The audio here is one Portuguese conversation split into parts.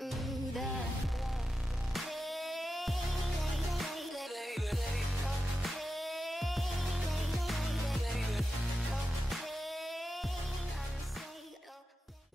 Mm.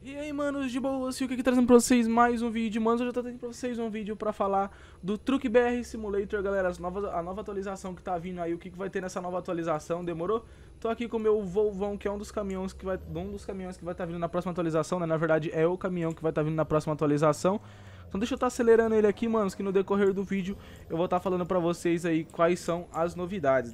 E aí, manos, de boa, eu aqui trazendo pra vocês mais um vídeo. Manos, hoje eu tô trazendo pra vocês um vídeo pra falar do Truque BR Simulator, galera. As novas, a nova atualização que tá vindo aí, o que, que vai ter nessa nova atualização, demorou? Tô aqui com o meu Volvão, que é um dos caminhões que vai, um dos caminhões que vai estar tá vindo na próxima atualização, né? Na verdade, é o caminhão que vai estar tá vindo na próxima atualização. Então deixa eu estar tá acelerando ele aqui, manos, que no decorrer do vídeo eu vou estar tá falando pra vocês aí quais são as novidades,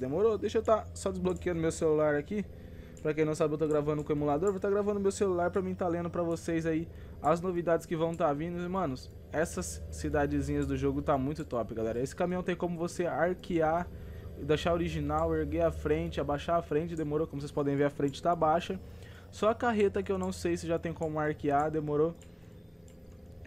demorou? Deixa eu estar tá só desbloqueando meu celular aqui. Pra quem não sabe, eu tô gravando com o emulador, vou estar tá gravando meu celular pra mim estar tá lendo pra vocês aí as novidades que vão estar tá vindo. E, manos, essas cidadezinhas do jogo tá muito top, galera. Esse caminhão tem como você arquear, deixar original, erguer a frente, abaixar a frente, demorou? Como vocês podem ver, a frente tá baixa. Só a carreta que eu não sei se já tem como arquear, demorou?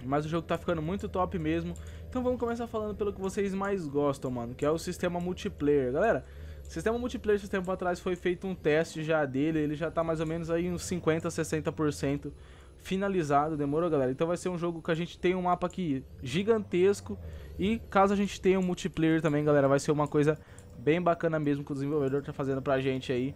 Mas o jogo tá ficando muito top mesmo. Então vamos começar falando pelo que vocês mais gostam, mano, que é o sistema multiplayer. Galera, Sistema multiplayer, esse tempo atrás, foi feito um teste já dele, ele já tá mais ou menos aí uns 50, 60% finalizado, demorou galera? Então vai ser um jogo que a gente tem um mapa aqui gigantesco e caso a gente tenha um multiplayer também, galera, vai ser uma coisa bem bacana mesmo que o desenvolvedor tá fazendo pra gente aí.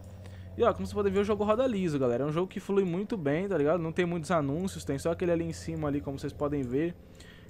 E ó, como você pode ver, o jogo roda liso, galera. É um jogo que flui muito bem, tá ligado? Não tem muitos anúncios, tem só aquele ali em cima ali, como vocês podem ver.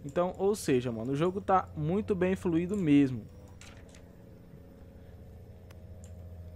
Então, ou seja, mano, o jogo tá muito bem fluido mesmo.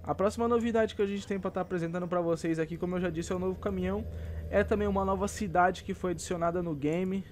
A próxima novidade que a gente tem para estar tá apresentando para vocês aqui, como eu já disse, é o novo caminhão. É também uma nova cidade que foi adicionada no game.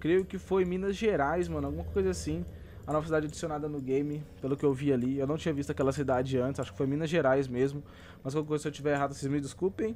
Creio que foi Minas Gerais, mano, alguma coisa assim. A nova cidade adicionada no game, pelo que eu vi ali. Eu não tinha visto aquela cidade antes, acho que foi Minas Gerais mesmo. Mas qualquer coisa, se eu estiver errado, vocês me desculpem.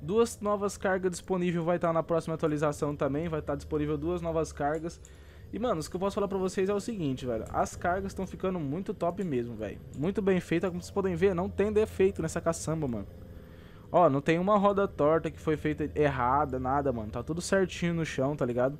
Duas novas cargas disponíveis vai estar na próxima atualização também. Vai estar disponível duas novas cargas. E, mano, o que eu posso falar pra vocês é o seguinte, velho. As cargas estão ficando muito top mesmo, velho. Muito bem feita, como vocês podem ver, não tem defeito nessa caçamba, mano. Ó, não tem uma roda torta que foi feita errada, nada, mano. Tá tudo certinho no chão, tá ligado?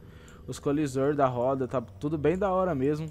Os colisores da roda, tá tudo bem da hora mesmo.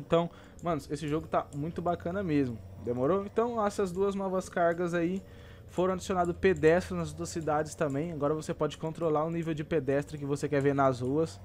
Então, mano, esse jogo tá muito bacana mesmo. Demorou? Então, essas duas novas cargas aí foram adicionados pedestres nas duas cidades também. Agora você pode controlar o nível de pedestre que você quer ver nas ruas.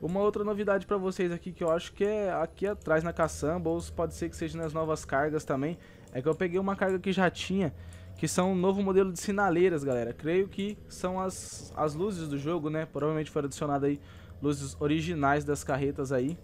Uma outra novidade para vocês aqui que eu acho que é aqui atrás na caçamba, ou pode ser que seja nas novas cargas também, é que eu peguei uma carga que já tinha, que são um novo modelo de sinaleiras, galera. Creio que são as, as luzes do jogo, né? Provavelmente foram adicionadas aí luzes originais das carretas aí.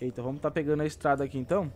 Eita, vamos tá pegando a estrada aqui então.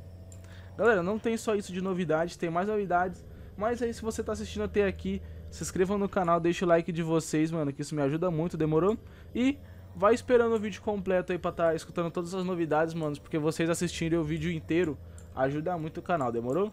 Galera, não tem só isso de novidades, tem mais novidades. Mas aí se você tá assistindo até aqui, se inscrevam no canal, deixa o like de vocês, mano, que isso me ajuda muito, demorou? E vai esperando o vídeo completo aí pra estar tá escutando todas as novidades, manos, porque vocês assistirem o vídeo inteiro ajuda muito o canal, demorou?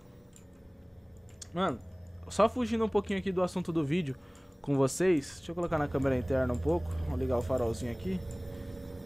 Mano, só fugindo um pouquinho aqui do assunto do vídeo com vocês, deixa eu colocar na câmera interna um pouco, vou ligar o farolzinho aqui.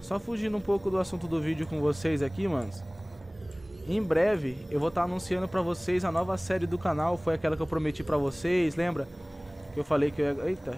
Só fugindo um pouco do assunto do vídeo com vocês aqui, manos. Em breve eu vou estar tá anunciando pra vocês a nova série do canal, foi aquela que eu prometi pra vocês, lembra? Que eu falei que eu ia... Eita,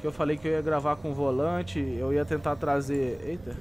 que eu falei que eu ia gravar com volante, eu ia tentar trazer... Eita!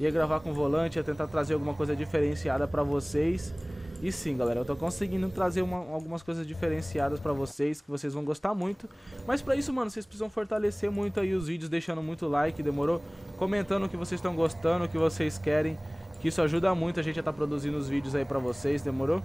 Ia gravar com volante, ia tentar trazer alguma coisa diferenciada pra vocês. E sim, galera, eu tô conseguindo trazer uma, algumas coisas diferenciadas pra vocês, que vocês vão gostar muito. Mas pra isso, mano, vocês precisam fortalecer muito aí os vídeos, deixando muito like, demorou? Comentando o que vocês estão gostando, o que vocês querem, que isso ajuda muito a gente a estar tá produzindo os vídeos aí pra vocês, demorou?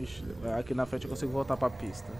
Ixi, aqui na frente eu consigo voltar pra pista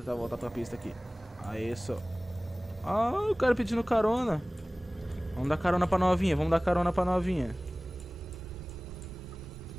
tentar voltar pra pista aqui. Aí, só. Ah, o cara pedindo carona. Vamos dar carona pra novinha, vamos dar carona pra novinha.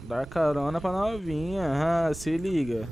Dar carona pra novinha, ah, se liga.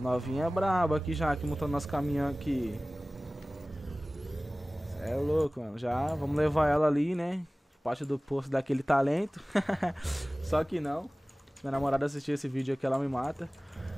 Novinha braba aqui já, aqui montando nosso caminhão aqui. Cê é louco, mano. Já, vamos levar ela ali, né? Parte do posto daquele talento. Só que não. Minha namorada assistir esse vídeo aqui, ela me mata.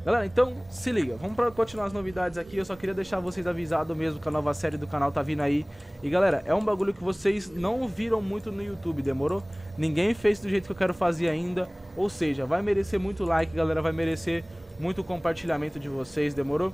Galera, então se liga, vamos pra continuar as novidades aqui, eu só queria deixar vocês avisados mesmo que a nova série do canal tá vindo aí. E galera, é um bagulho que vocês não viram muito no YouTube, demorou? Ninguém fez do jeito que eu quero fazer ainda, ou seja, vai merecer muito like, galera, vai merecer muito compartilhamento de vocês, demorou?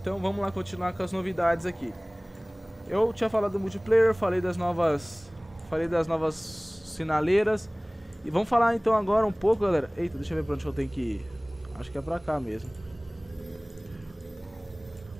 Então vamos lá continuar com as novidades aqui. Eu tinha falado do multiplayer, falei das novas, falei das novas sinaleiras. E vamos falar então agora um pouco, galera. Eita, deixa eu ver pra onde eu tenho que ir. Acho que é pra cá mesmo.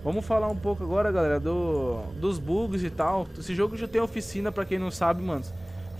Vamos falar um pouco agora, galera, do, dos bugs e tal. Esse jogo já tem oficina, pra quem não sabe, mano.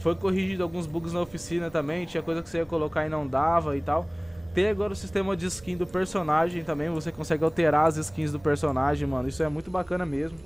Foi corrigido alguns bugs na oficina também. Tinha coisa que você ia colocar e não dava e tal. Tem agora o sistema de skin do personagem também. Você consegue alterar as skins do personagem, mano. Isso é muito bacana mesmo.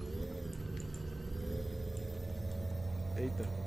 Eita.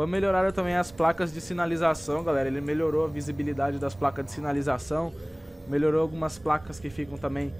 Foi melhorar também as placas de sinalização, galera. Ele melhorou a visibilidade das placas de sinalização. Melhorou algumas placas que ficam também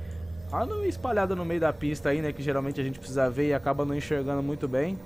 espalhadas no meio da pista aí, né? Que geralmente a gente precisa ver e acaba não enxergando muito bem.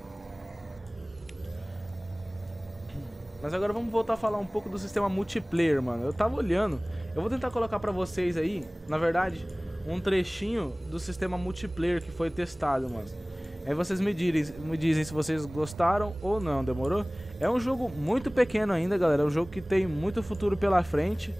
Mas agora vamos voltar a falar um pouco do sistema multiplayer, mano. Eu tava olhando, eu vou tentar colocar pra vocês aí, na verdade, um trechinho do sistema multiplayer que foi testado, mano. Aí vocês me dizem, me dizem se vocês gostaram ou não, demorou? É um jogo muito pequeno ainda, galera. É um jogo que tem muito futuro pela frente.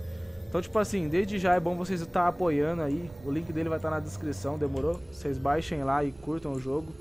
Então, tipo assim, desde já é bom vocês estar apoiando aí. O link dele vai estar na descrição, demorou? Vocês baixem lá e curtam o jogo.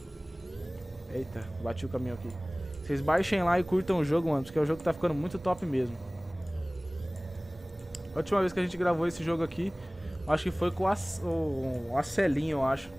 Eita, bati o caminho aqui. Vocês baixem lá e curtam o jogo, mano, porque o jogo tá ficando muito top mesmo. A última vez que a gente gravou esse jogo aqui, acho que foi com a, o, Celinho, eu acho.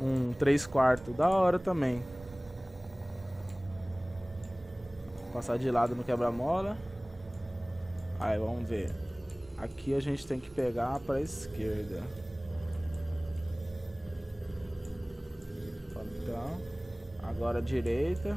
Um 3 quartos. Da hora também. Passar de lado no quebra-mola. Aí, vamos ver. Aqui a gente tem que pegar pra esquerda. Então, agora direita.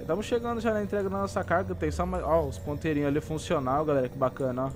Estamos chegando já na entrega da nossa carga. Tem só mais. Ó, os ponteirinhos ali funcional, galera. Que bacana, ó.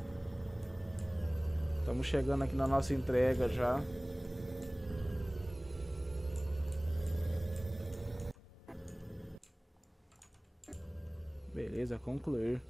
Estamos chegando aqui na nossa entrega já. Beleza, concluir.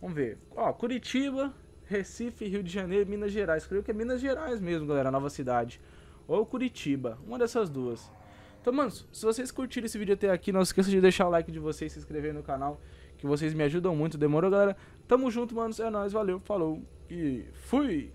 Vamos ver. Ó, Curitiba, Recife, Rio de Janeiro, Minas Gerais. Creio que é Minas Gerais mesmo, galera, nova cidade. Ou Curitiba, uma dessas duas. Então, mano, se vocês curtiram esse vídeo até aqui, não esqueça de deixar o like de vocês, se inscrever no canal, que vocês me ajudam muito. Demorou, galera? Tamo junto, mano. É nóis, valeu, falou e fui!